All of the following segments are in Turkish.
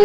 Bu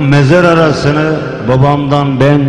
mezar arasını babamdan ben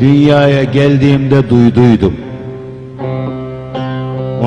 dünyaya geldiğimde duyduydum.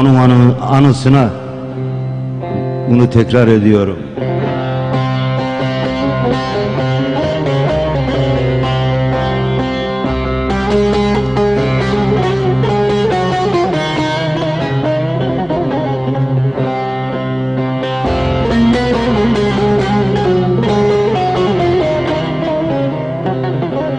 Onun anı, anısına bunu tekrar ediyorum.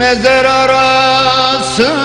Mezar arasında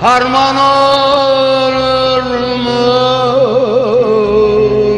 harman olur mu?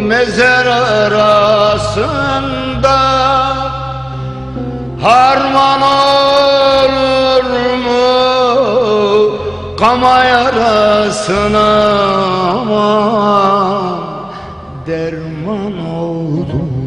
Mezar arasında harman olur mu? Kama yarasına aman derman olur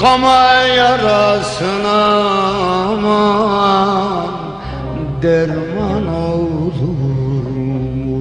Kama yarasına aman derman olur mu?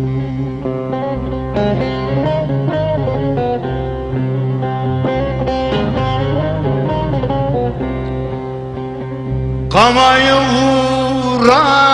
Kamayı vurandan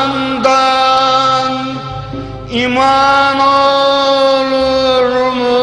iman olur mu?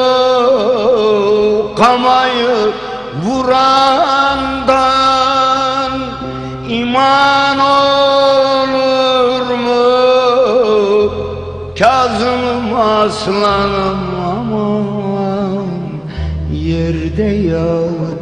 Kamayı vurandan iman olur mu? Kazım aslanım aman yerde yatıyor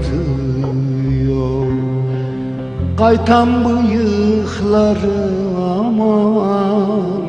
Kaytan bıyıkları aman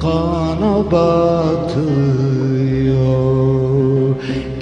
kana batıyor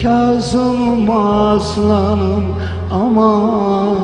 Kazım aslanım aman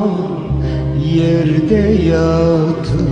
yerde yatıyor.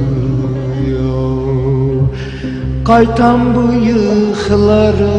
Kaytan bıyıkları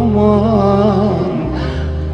aman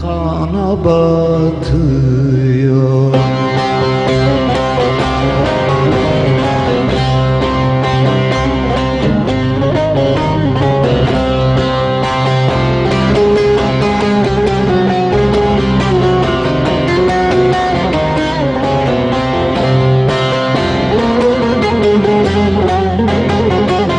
kana batıyor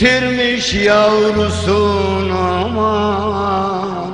Yitirmiş yavrusun aman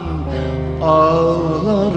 ağlar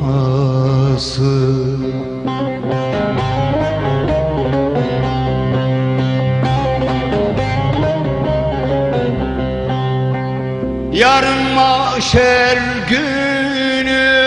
anası Yarın mahşer günü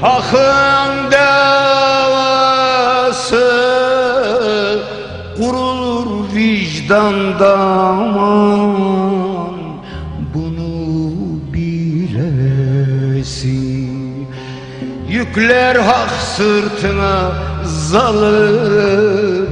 Hakkın vicdanda aman Bunu bilesin. Yükler hak sırtına zalim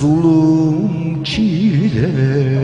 Zulüm çilesin.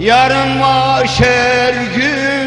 Yarın mahşer günü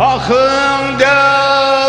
Hakkın davası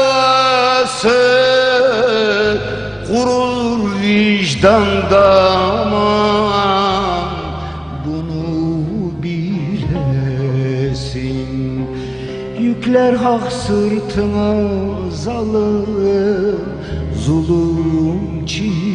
Kurur vicdanda aman Bunu bilesin. Yükler hak sırtına zalim Zulüm çilesi